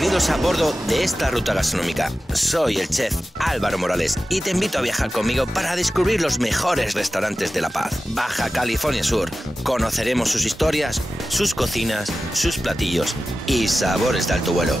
Bienvenidos a bordo de esta ruta gastronómica. Soy el chef Álvaro Morales y te invito a viajar conmigo para descubrir los mejores restaurantes de La Paz, Baja California Sur. Conoceremos sus historias, sus cocinas, sus platillos y sabores de alto vuelo.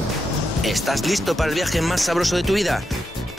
¿Estás listo para el viaje más sabroso de tu vida?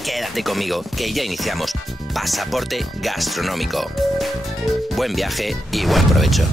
Quédate conmigo, que ya iniciamos. Pasaporte gastronómico. Buen viaje y buen provecho.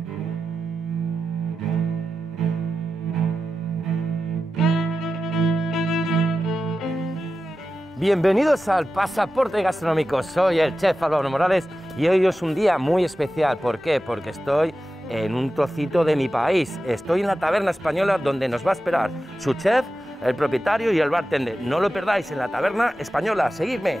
Bienvenidos al Pasaporte Gastronómico. Soy el chef Álvaro Morales y hoy es un día muy especial. ¿Por qué? Porque estoy en un trocito de mi país. Estoy en la taberna española donde nos va a esperar su chef, el propietario y el bartender. No lo perdáis en la taberna española. Seguidme.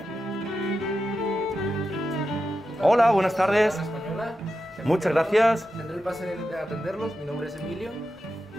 Hola, buenas tardes. Muchas gracias. Tendré el pase de atenderlos. Mi nombre es Emilio.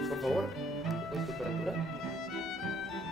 Por favor, temperatura?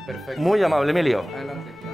Perfecto. Muy amable, Emilio. Adelante.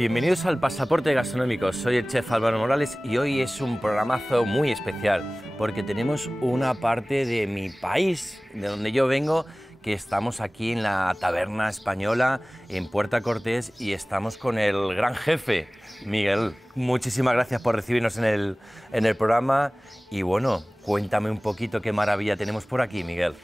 Bienvenidos al Pasaporte Gastronómico. Soy el chef Álvaro Morales y hoy es un programazo muy especial porque tenemos una parte de mi país, de donde yo vengo, que estamos aquí en la taberna española en Puerta Cortés y estamos con el gran jefe, Miguel. Muchísimas gracias por recibirnos en el, en el programa y bueno, cuéntame un poquito qué maravilla tenemos por aquí, Miguel.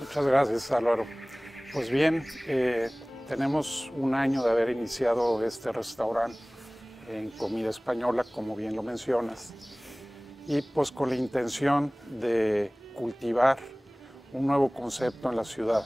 Muchas gracias, Álvaro. Pues bien, eh, tenemos un año de haber iniciado este restaurante en comida española, como bien lo mencionas, y pues con la intención de cultivar un nuevo concepto en la ciudad.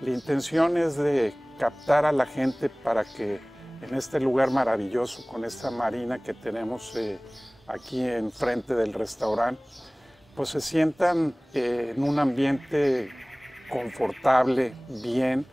La intención es de captar a la gente para que en este lugar maravilloso, con esta marina que tenemos eh, aquí enfrente del restaurante, pues se sientan eh, en un ambiente confortable, bien,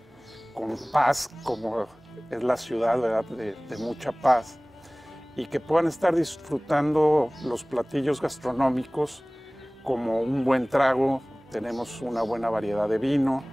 con paz, como es la ciudad, ¿verdad? De, de, mucha paz, y que puedan estar disfrutando los platillos gastronómicos como un buen trago, tenemos una buena variedad de vino,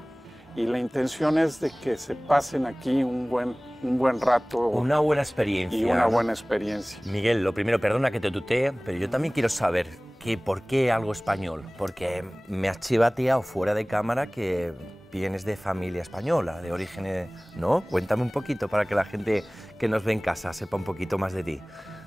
y la intención es de que se pasen aquí un buen, un buen rato. Una buena experiencia. Y una buena experiencia. Miguel, lo primero, perdona que te tutee, pero yo también quiero saber que, por qué algo español, porque me has chivateado fuera de cámara que vienes de familia española, de origen, ¿no? Cuéntame un poquito para que la gente que nos ve en casa sepa un poquito más de ti.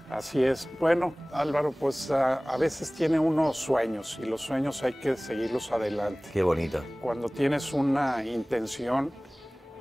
Así es. Bueno, Álvaro, pues a, a, veces tiene unos sueños y los sueños hay que seguirlos adelante. Qué bonito. Cuando tienes una intención,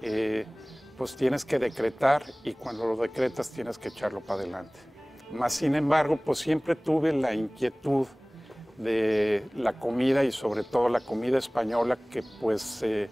eh, pues tienes que decretar y cuando lo decretas tienes que echarlo para adelante. Más sin embargo, pues siempre tuve la inquietud de la comida y sobre todo la comida española que pues eh,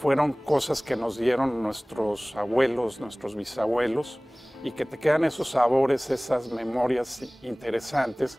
fueron cosas que nos dieron nuestros abuelos, nuestros bisabuelos y que te quedan esos sabores, esas memorias interesantes,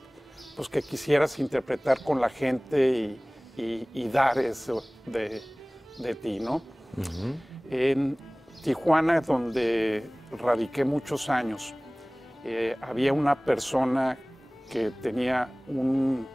pues que quisieras interpretar con la gente y, y, y dar eso de, de ti, ¿no? Uh -huh. En Tijuana, donde radiqué muchos años, eh, había una persona que tenía un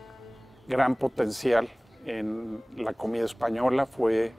gran potencial en la comida española, fue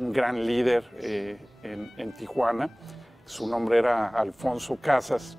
un gran líder eh, en, Tijuana, su nombre era Alfonso Casas,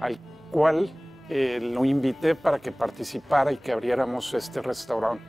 al cual eh, lo invité para que participara y que abriéramos este restaurante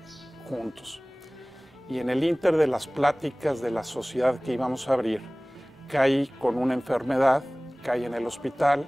juntos. Y en el inter de las pláticas de la sociedad que íbamos a abrir, caí con una enfermedad, caí en el hospital,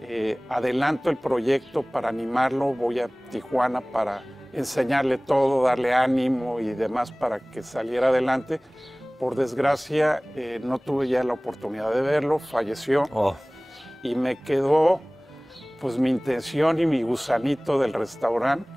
eh, adelanto el proyecto para animarlo, voy a Tijuana para enseñarle todo, darle ánimo y demás para que saliera adelante. Por desgracia, eh, no tuve ya la oportunidad de verlo, falleció Oh, y me quedó pues mi intención y mi gusanito del restaurante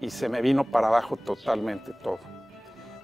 y se me vino para abajo totalmente todo.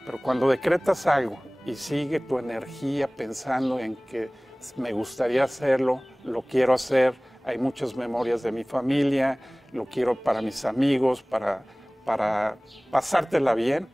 Pero cuando decretas algo y sigue tu energía pensando en que me gustaría hacerlo, lo quiero hacer, hay muchas memorias de mi familia, lo quiero para mis amigos, para, para pasártela bien.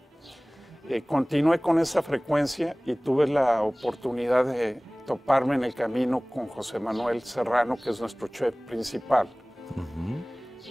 Eh, continué con esa frecuencia y tuve la oportunidad de toparme en el camino con José Manuel Serrano, que es nuestro chef principal. ujú.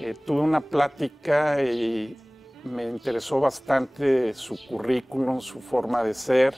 Eh, tuve una plática y me interesó bastante su currículum, su forma de ser.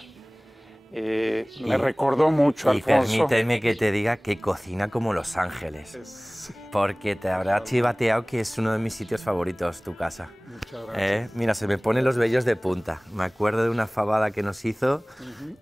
Eh, me Y- recordó mucho a Y Alfonso. permíteme que te diga que cocina como Los Ángeles. Es- Porque te habrá chivateado que es uno de mis sitios favoritos, tu casa. Muchas gracias. ¿Eh? Mira, se me ponen los vellos de punta. Me acuerdo de una fabada que nos hizo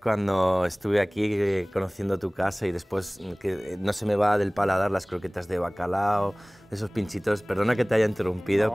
cuando estuve aquí eh, conociendo tu casa y después mm, que no se me va del paladar las croquetas de bacalao, esos pinchitos. Perdona que te haya interrumpido, No, no.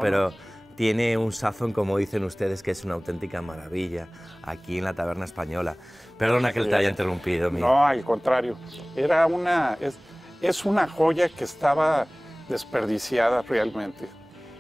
Tiene un sazón, como dicen ustedes, que es una auténtica maravilla aquí en la taberna española. Perdona que te haya interrumpido, Miguel. No, al contrario. Era una, es, es una joya que estaba desperdiciada realmente.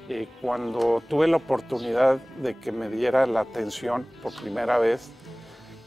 Eh, cuando tuve la oportunidad de que me diera la atención por primera vez,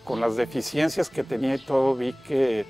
con las deficiencias que tenía y todo, vi que,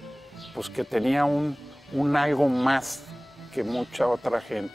pues, que tenía un, un algo más que mucha otra gente.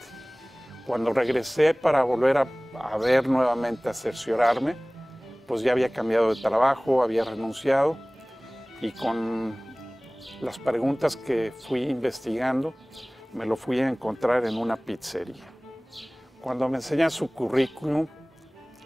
Cuando regresé para volver a, a ver nuevamente, a cerciorarme, pues ya había cambiado de trabajo, había renunciado y con las preguntas que fui investigando, me lo fui a encontrar en una pizzería. Cuando me enseña su currículum,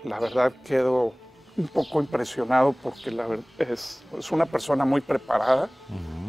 la verdad quedo un poco impresionado porque la es, es una persona muy preparada,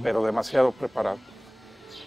pero demasiado preparada.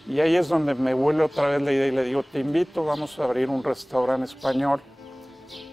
Y ahí es donde me vuelve otra vez la idea y le digo, te invito, vamos a abrir un restaurante español.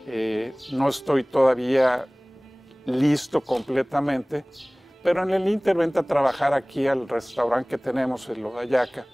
Eh, no estoy todavía listo completamente, pero en el Inter vente a trabajar aquí al restaurante que tenemos en Lodayaca,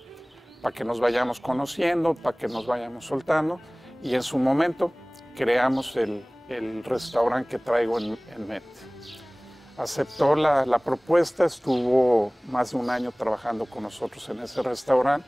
para que nos vayamos conociendo, para que nos vayamos soltando, y en su momento creamos el, el restaurante que traigo en, en mente. Aceptó la, la propuesta, estuvo más de un año trabajando con nosotros en ese restaurante,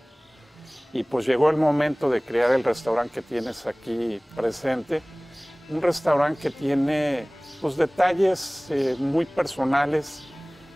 y pues llegó el momento de crear el restaurante que tienes aquí presente, un restaurante que tiene pues, detalles eh, muy personales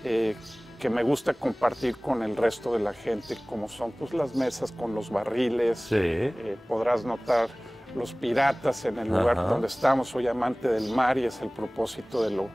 eh, que me gusta compartir con el resto de la gente, como son pues, las mesas con los barriles. Sí. Eh, podrás notar los piratas en el lugar Ajá. donde estamos. Soy amante del mar y es el propósito de lo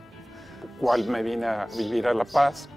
cual me vine a vivir a La Paz.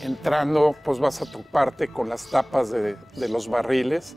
Entrando, pues vas a toparte con las tapas de, de los barriles.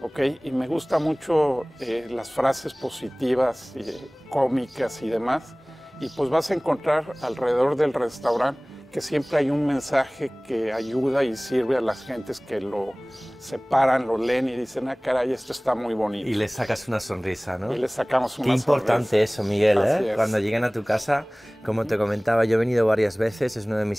¿ok? Y me gusta mucho eh, las frases positivas, y, eh, cómicas y demás. Y pues vas a encontrar alrededor del restaurante que siempre hay un mensaje que ayuda y sirve a las gentes que lo separan, lo leen y dicen, ah, caray, esto está muy bonito. Y le sacas una sonrisa, ¿no? Y le sacamos una Qué importante sonrisa. eso, Miguel, ¿eh? es. Cuando lleguen a tu casa, como te comentaba, yo he venido varias veces, es uno de mis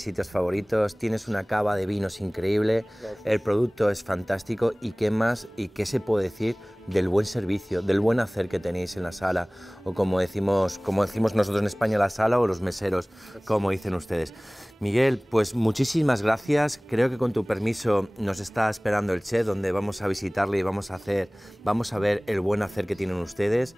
sitios favoritos, tienes una cava de vinos increíble, el producto es fantástico y qué más y qué se puede decir del buen servicio, del buen hacer que tenéis en la sala o como decimos, como decimos nosotros en España la sala o los meseros, como dicen ustedes. Miguel, pues muchísimas gracias. Creo que con tu permiso nos está esperando el chef donde vamos a visitarle y vamos a hacer, vamos a ver el buen hacer que tienen ustedes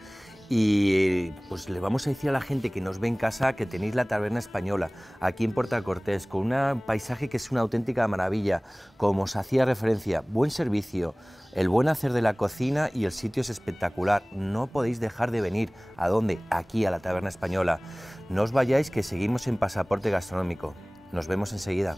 y pues le vamos a decir a la gente que nos ve en casa que tenéis la taberna española aquí en Puerto Cortés con un paisaje que es una auténtica maravilla, como os hacía referencia, buen servicio, el buen hacer de la cocina y el sitio es espectacular. No podéis dejar de venir. ¿A dónde? Aquí a la taberna española. No os vayáis que seguimos en pasaporte gastronómico. Nos vemos enseguida.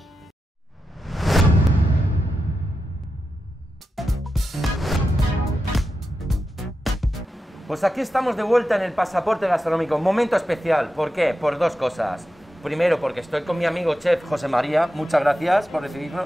Pues aquí estamos de vuelta en el pasaporte gastronómico. Momento especial. ¿Por qué? Por dos cosas. Primero, porque estoy con mi amigo chef José María. Muchas gracias por recibirnos.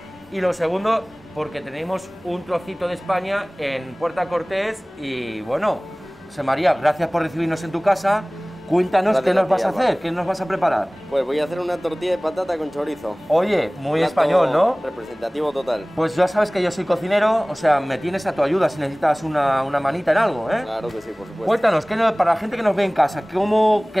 Y lo segundo, porque tenemos un trocito de España en Puerta Cortés. Y bueno, José María, gracias por recibirnos en tu casa. Cuéntanos qué nos vas a hacer, qué nos vas a preparar. Pues voy a hacer una tortilla de patata con chorizo. Oye, muy español, ¿no? Representativo total. Pues ya sabes que yo soy cocinero, o sea, me tienes a tu ayuda si necesitas una, una manita en algo, ¿eh? Claro que sí, por supuesto. Cuéntanos, ¿qué para la gente que nos ve en casa, ¿cómo que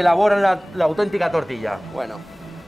elaboran la, la auténtica tortilla? Bueno,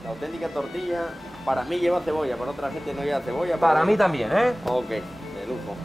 la auténtica tortilla para mí lleva cebolla, para otra gente no lleva cebolla. Para bueno. mí también, ¿eh? Ok, de lujo.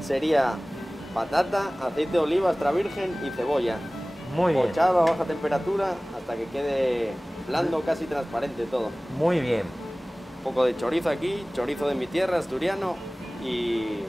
Sería patata, aceite de oliva extra virgen y cebolla. Muy bien, Pochado a baja temperatura hasta que quede blando, casi transparente todo. muy bien. Un poco de chorizo aquí, chorizo de mi tierra, asturiano y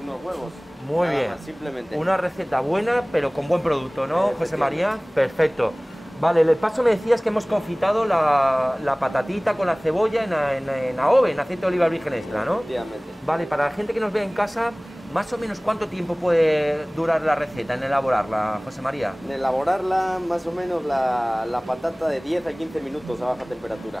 unos huevos. Muy Nada bien. más, simplemente. Una receta buena, pero con buen producto, ¿no, José. María? Perfecto. Vale, el paso me decías que hemos confitado la, la patatita con la cebolla en, en, en AOVE, en aceite de oliva virgen extra, ¿no? Efectivamente. Vale, para la gente que nos ve en casa, Más o menos, ¿cuánto tiempo puede durar la receta en elaborarla, José María? En elaborarla, más o menos la, la patata de 10 a 15 minutos a baja temperatura.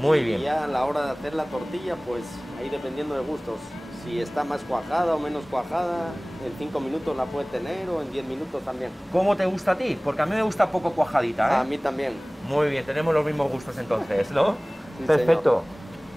Muy Y bien. ya a la hora de hacer la tortilla, pues ahí dependiendo de gustos. Si está más cuajada o menos cuajada, en 5 minutos la puede tener o en 10 minutos también. ¿Cómo te gusta a ti? Porque a mí me gusta poco cuajadita, ¿eh? A mí también. Muy bien, tenemos los mismos gustos entonces, ¿no? Sí, Perfecto.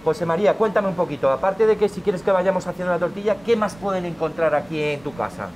José María, cuéntame un poquito, aparte de que si quieres que vayamos haciendo la tortilla, ¿qué más pueden encontrar aquí en tu casa?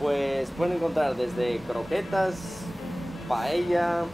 Pues pueden encontrar desde croquetas, paella,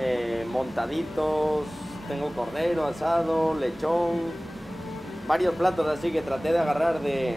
eh, montaditos, tengo cordero, asado, lechón, varios platos así que traté de agarrar de,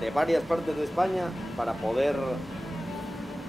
de varias partes de España para poder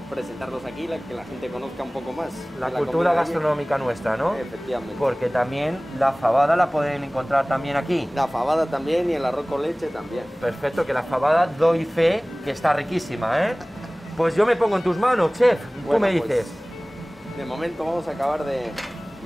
presentarlos aquí, la- que la gente conozca un poco más. La, de cultura gastronómica nuestra, ¿no? Efectivamente. Porque también la fabada la pueden encontrar también aquí. La fabada también y el arroz con leche también. Perfecto, que la fabada doy fe que está riquísima, ¿eh? Pues yo me pongo en tus manos, chef. Tú Bueno, me pues, dices. de momento vamos a acabar de,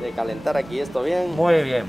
de calentar aquí esto bien. Muy bien.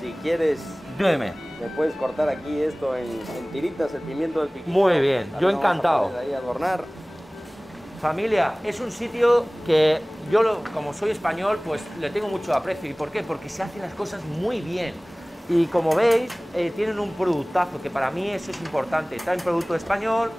Si quieres Dime. Me puedes cortar aquí esto en, en tiritas, el pimiento del piquillo. Muy bien, yo encantado. Ahí a adornar. Familia, es un sitio que yo, lo- como soy español, pues le tengo mucho aprecio. ¿Y por qué? Porque se hacen las cosas muy bien. Y como veis, eh, tienen un productazo, que para mí eso es importante. Traen producto español,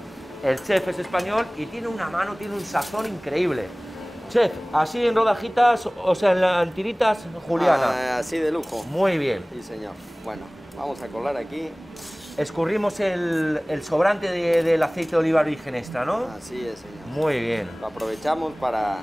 el chef es español y tiene una mano, tiene un sazón increíble. Chef, así en rodajitas, o sea, en, la- en tiritas, Juliana. Ah, así de lujo. Muy bien. Sí, señor. Bueno, vamos a colar aquí. Escurrimos el, el sobrante de- del aceite de oliva virgen extra, ¿no? Así es, señor. Muy bien. Lo aprovechamos para...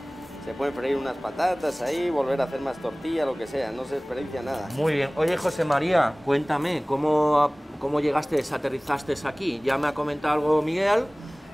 Se pueden freír unas patatas ahí, volver a hacer más tortilla, lo que sea. No se desperdicia nada. Muy bien. Oye, José María, cuéntame, ¿cómo, cómo llegaste, aterrizaste aquí? Ya me ha comentado algo Miguel,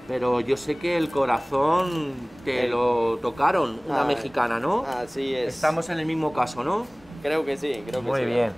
pero yo sé que el corazón te El- lo tocaron, una Ah, mexicana, ¿no? Así es. Estamos en el mismo caso, ¿no? Creo que sí, creo que Muy sí. bien.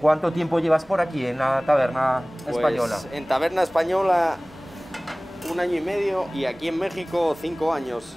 ¿Cuánto tiempo llevas por aquí en la taberna Pues, española? En Taberna Española un año y medio y aquí en México cinco años.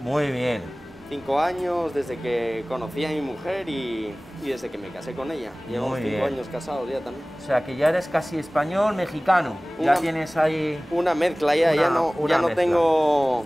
Muy bien. Cinco años desde que conocí a mi mujer y, y desde que me casé con ella. Llevamos cinco años casados ya también. O sea, que ya eres casi español, mexicano. Ya tienes ahí... Una mezcla ya, ya no, ya no mezcla. tengo...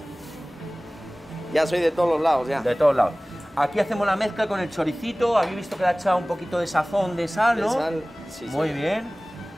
Ya soy de todos los lados ya. De todos lados. Aquí hacemos la mezcla con el choricito. Habéis visto que le ha echado un poquito de sazón de sal, De ¿no? sal, sí, Muy sí. bien.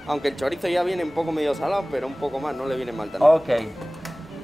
Aunque el chorizo ya viene un poco medio salado, pero un poco más, no le viene mal también. Ok.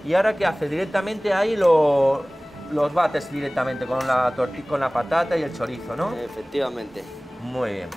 ¿Y ahora qué haces? Directamente ahí lo- los bates directamente con la, torti- con la patata y el chorizo, ¿no? Efectivamente, Muy bien.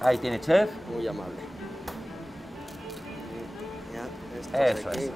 Ahí tiene chef. muy amable. Ya, Eso aquí. es.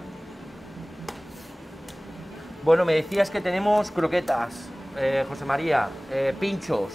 Bueno, me decías que tenemos croquetas, eh, José María, eh, pinchos.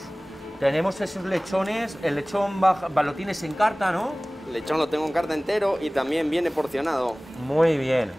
Tenemos esos lechones, el lechón lo tienes en carta, ¿no? El lechón lo tengo en carta entero y también viene porcionado. Muy bien.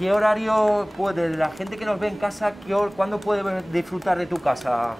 ¿Qué horario puede, la gente que nos ve en casa, qué hor- cuándo puede disfrutar de tu casa?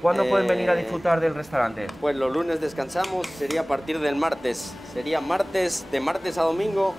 ¿Cuándo pueden venir a Eh, disfrutar del restaurante? Pues los lunes descansamos, sería a partir del martes. Sería martes, de martes a domingo.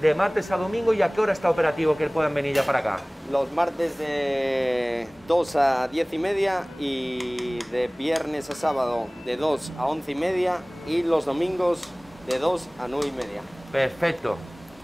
De martes a domingo y a qué hora está operativo que puedan venir ya para acá. Los martes de 2 a 10 y media y de viernes a sábado de 2 a 11 y media y los domingos de 2 a 9 y media. Perfecto.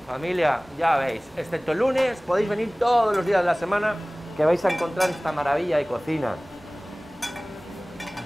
Familia, ya veis, excepto el lunes, podéis venir todos los días de la semana que vais a encontrar esta maravilla de cocina.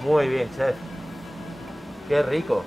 Muy bien, chef. Qué rico.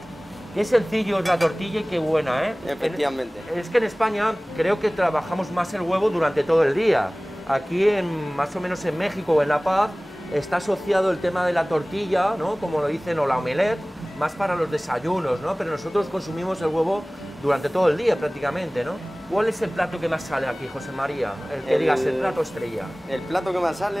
Qué sencillo es la tortilla y qué buena, ¿eh? Efectivamente. En- es que en España creo que trabajamos más el huevo durante todo el día. Aquí, en, más o menos en México o en La Paz, está asociado el tema de la tortilla, ¿no? Como lo dicen, o la omelette, más para los desayunos, ¿no? Pero nosotros consumimos el huevo durante todo el día prácticamente, ¿no? ¿Cuál es el plato que más sale aquí, José María? El que El- digas, el plato estrella. El plato que más sale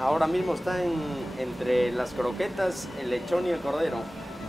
ahora mismo está en- entre las croquetas, el lechón y el cordero.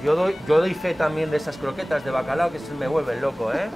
Yo doy, yo doy fe también de esas croquetas de bacalao que se me vuelven loco, ¿eh?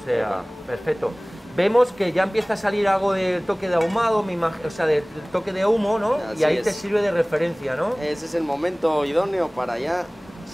O sea, perfecto. Vemos que ya empieza a salir algo del toque de ahumado, me o sea, del toque de humo, ¿no? Así y ahí es. te sirve de referencia, ¿no? Ese es el momento idóneo para ya.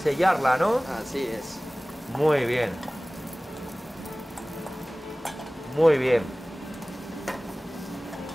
Sellarla, ¿no? Así es. Muy bien. Muy bien.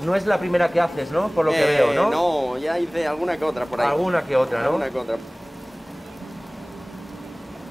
No es la primera que haces, ¿no? Por lo que Eh, veo, ¿no? No, ya hice alguna que otra por ahí. Alguna que otra, ¿no? Alguna que otra.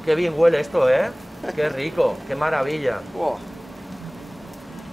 Qué bien huele esto, ¿eh? Qué rico, qué maravilla. Wow.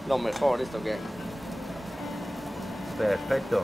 Lo mejor esto que hay. Perfecto.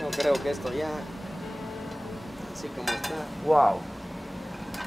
No creo que esto ya, así como está, Wow.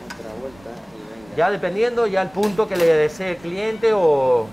otra vuelta. Ya dependiendo ya el punto que le desee el cliente o...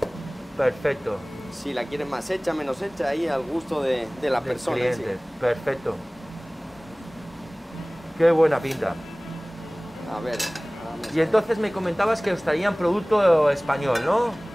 Perfecto. Si la quieres más hecha, menos hecha, ahí al gusto de, de la del persona. sí. cliente. Perfecto. Qué buena pinta. A ver. Y entonces me comentabas que os traían producto español, ¿no?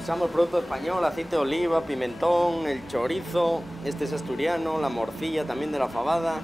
usamos producto español, aceite de oliva, pimentón, el chorizo, este es asturiano, la morcilla también de la fabada,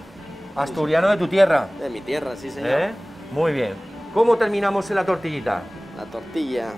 Asturiano de tu tierra. de mi tierra, sí señor. ¿eh? Muy bien. ¿Cómo terminamos en la tortillita? La tortilla,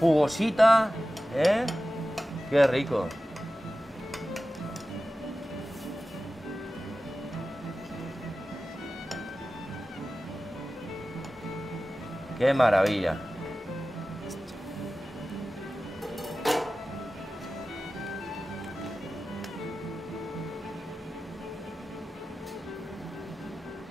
Jugosita, ¿eh? Qué rico. Qué maravilla.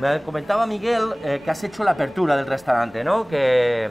Me comentaba Miguel eh, que has hecho la apertura del restaurante, ¿no? Que,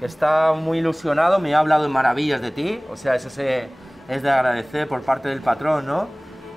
que está muy ilusionado, me ha hablado en maravillas de ti, o sea, eso se, es de agradecer por parte del patrón, ¿no?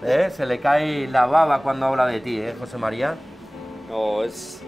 ¿Eh? Se le cae la baba cuando habla de ti, ¿eh, José María? no, es...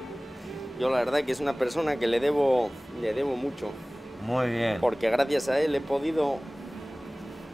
Yo la verdad que es una persona que le debo, le debo mucho, Muy bien. porque gracias a él he podido,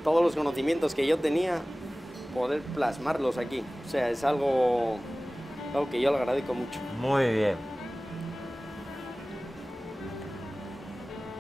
todos los conocimientos que yo tenía, poder plasmarlos aquí. O sea, es algo, algo que yo le agradezco mucho. Muy bien.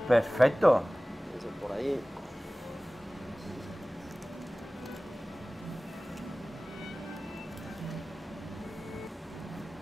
Perfecto. Eso por ahí.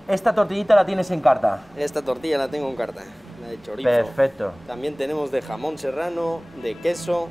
Esta tortillita la tienes en carta. Esta tortilla la tengo en carta, la de chorizo. Perfecto. También tenemos de jamón serrano, de queso,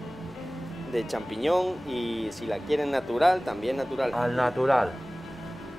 de champiñón y si la quieren natural, también natural. Al natural.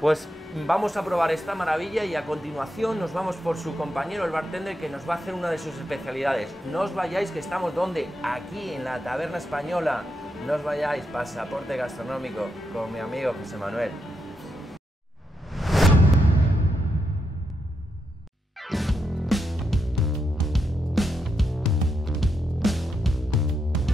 Pues vamos a probar esta maravilla y a continuación nos vamos por su compañero, el bartender, que nos va a hacer una de sus especialidades. No os vayáis, que estamos donde? Aquí en la taberna española. No os vayáis, pasaporte gastronómico con mi amigo José Manuel.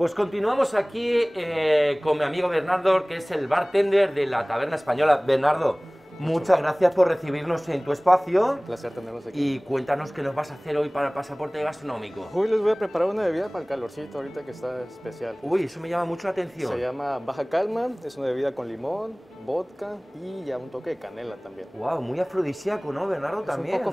Pues continuamos aquí eh, con mi amigo Bernardo, que es el bartender de la taberna española. Bernardo, muchas gracias por recibirnos en tu espacio Un placer tenerlos aquí. y cuéntanos qué nos vas a hacer hoy para el pasaporte gastronómico. Hoy les voy a preparar una bebida para el calorcito ahorita que está especial. Uy, eso me llama mucho la atención. Se llama Baja Calma, es una bebida con limón, vodka y ya un toque de canela también. Wow, muy afrodisíaco, ¿no, Bernardo? También, es un poco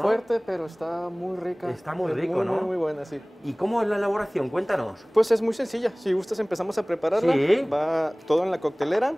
¿no? fuerte, pero está muy rica. Está muy rico, muy, ¿no? Muy, muy buena, sí. ¿Y cómo es la elaboración? Cuéntanos. Pues es muy sencilla. Si gustas empezamos a prepararla. Sí. Va todo en la coctelera.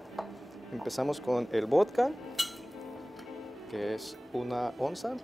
Empezamos con el vodka, que es una onza.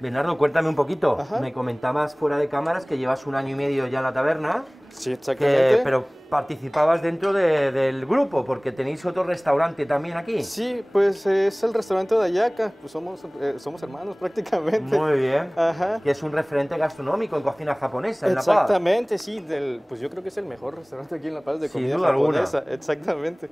Bernardo, cuéntame un poquito. Ajá. Me comentabas fuera de cámaras que llevas un año y medio ya en la taberna, Sí, que- exactamente. pero participabas dentro de- del grupo, porque tenéis otro restaurante también aquí. Sí, pues es el restaurante de Ayaca. Pues somos, eh, somos hermanos prácticamente. Muy bien. Ajá. Que es un referente gastronómico en cocina japonesa en La Paz. Exactamente, sí, del, pues yo creo que es el mejor restaurante aquí en La Paz de Sin comida duda alguna. japonesa. Exactamente.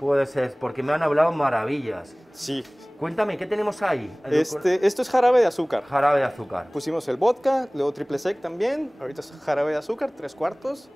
Puede ser, porque me han hablado maravillas. Sí. Cuéntame, ¿qué tenemos ahí? Este, esto es jarabe de azúcar. Jarabe de azúcar. Pusimos el vodka, luego triple sec también. Ahorita es jarabe de azúcar, tres cuartos.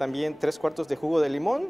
También tres cuartos de jugo de limón.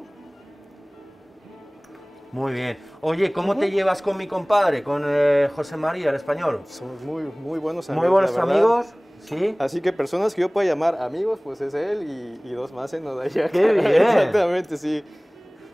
Muy bien. Oye, ¿cómo te llevas con mi compadre, con eh, José María, el español? Somos muy, muy buenos amigos. Muy buenos amigos, ¿sí? Así que personas que yo pueda llamar amigos, pues es él y, y dos más en Odaya. ¡Qué bien! Exactamente, sí.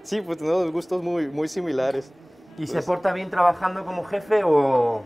Sí, pues tenemos gustos muy, muy similares. ¿Y se porta bien trabajando como jefe o,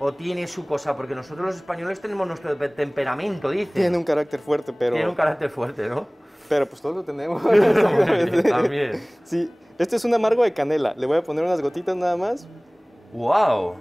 o tiene su cosa? Porque nosotros los españoles tenemos nuestro pe- temperamento, dice. Tiene un carácter fuerte, pero, Tiene un carácter fuerte, ¿no? Pero pues todos lo tenemos. También. Sí, este es un amargo de canela. Le voy a poner unas gotitas nada más. ¡Wow!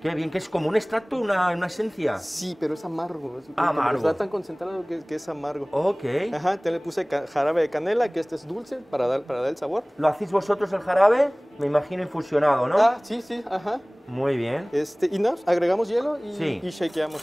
Qué bien, que es como un extracto, una, una esencia. Sí, pero es amargo. es- Amargo. Está tan concentrado que, que es amargo. Ok. Ajá, te le puse jarabe de canela, que este es dulce para dar, para dar el sabor. ¿Lo hacéis vosotros el jarabe? Me imagino infusionado, ¿no? Ah, sí, sí, ajá. Muy bien. Este, y nos agregamos hielo y, Sí. y shakeamos.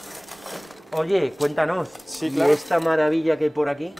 Oye, cuéntanos. Sí, ¿Y esta maravilla que hay por aquí?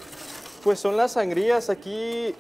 Pues son las sangrías aquí.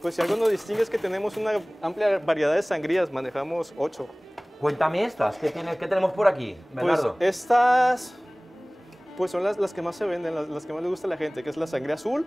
Pues si algo nos distingue es que tenemos una amplia variedad de sangrías, manejamos ocho. Cuéntame estas, ¿qué, tiene, qué tenemos por aquí, Pues Bernardo? estas, pues son las, las que más se venden, las, las que más le gusta a la gente, que es la sangría azul.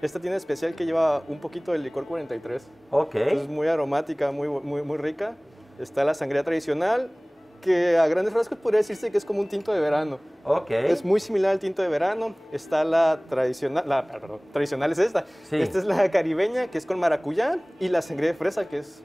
Esta tiene especial que lleva un poquito de licor 43. ok. Es muy aromática, muy, muy, muy rica. Está la sangría tradicional, que a grandes rasgos podría decirse que es como un tinto de verano. Ok. Es muy similar al tinto de verano. Está la tradicional, la perdón, tradicional es esta. Sí. Esta es la caribeña, que es con maracuyá, y la sangría de fresa, que es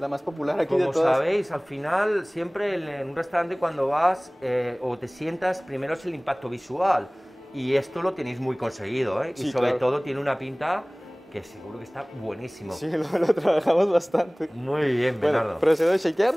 la más popular aquí de Como todas. sabéis, al final, siempre en- un restaurante cuando vas eh, o te sientas, primero es el impacto visual. Y esto lo tenéis muy conseguido, ¿eh? y Sí, sobre claro. todo tiene una pinta que seguro que está buenísimo. Sí, lo, lo trabajamos bastante. Muy bien, Bueno, Bernardo. procedo a shakear.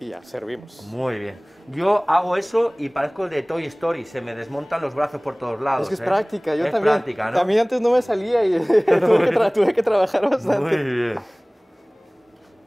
Y ya, servimos. Muy bien. Yo hago eso y parezco el de Toy Story, se me desmontan los brazos por todos lados. Es que es ¿eh? práctica, yo es también. práctica, ¿no? A mí antes no me salía y tuve, que tuve que trabajar bastante. Muy bien.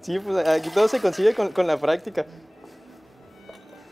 Sí, pues aquí todo se consigue con, con la práctica.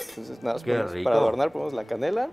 Entonces, nada, Qué rico. para adornar ponemos la canela.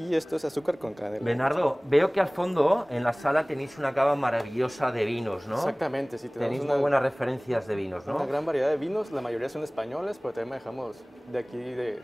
Y esto es azúcar con canela. Bernardo, veo que al fondo en la sala tenéis una cava maravillosa de vinos, ¿no? Exactamente, sí, tenemos Tenéis una, muy buenas referencias de vinos, ¿no? una gran variedad de vinos. La mayoría son españoles, pero también manejamos de aquí, de,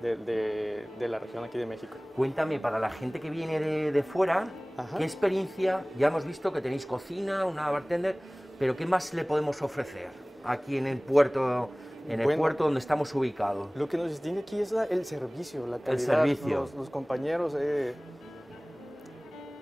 de, de- de la región aquí de México. Cuéntame, para la gente que viene de, de fuera, Ajá. ¿qué experiencia? Ya hemos visto que tenéis cocina, una bartender, pero ¿qué más le podemos ofrecer aquí en el puerto, en el Bueno. puerto donde estamos ubicados? Lo que nos distingue aquí es la- el servicio, la calidad, servicio. Los, los compañeros, eh,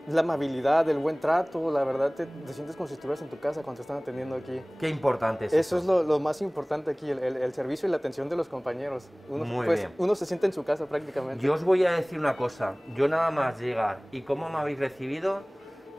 la amabilidad, el buen trato, la verdad te, te sientes como si estuvieras en tu casa cuando te están atendiendo aquí. Qué importante es Eso es lo, lo más importante aquí, el, el- el servicio y la atención de los compañeros. Uno, Muy pues, bien. uno se siente en su casa prácticamente. Yo os voy a decir una cosa, yo nada más llegar y cómo me habéis recibido,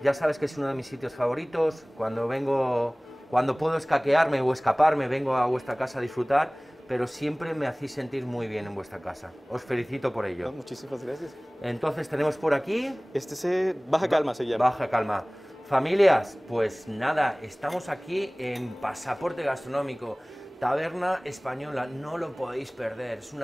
ya sabes que es uno de mis sitios favoritos, cuando vengo, cuando puedo escaquearme o escaparme, vengo a vuestra casa a disfrutar, pero siempre me hacéis sentir muy bien en vuestra casa. Os felicito por ello. Muchísimas gracias. Entonces tenemos por aquí Este se baja calma se llama. Baja calma. Familias, pues nada, estamos aquí en Pasaporte Gastronómico, Taberna Española, no lo podéis perder, es un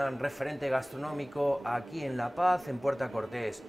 referente gastronómico aquí en La Paz, en Puerta Cortés.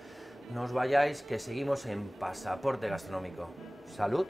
No os vayáis, que seguimos en Pasaporte Gastronómico. Salud.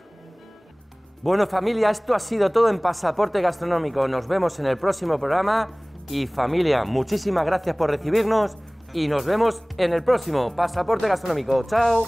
Bueno familia, esto ha sido todo en Pasaporte Gastronómico. Nos vemos en el próximo programa y familia, muchísimas gracias por recibirnos y nos vemos en el próximo Pasaporte Gastronómico. Chao.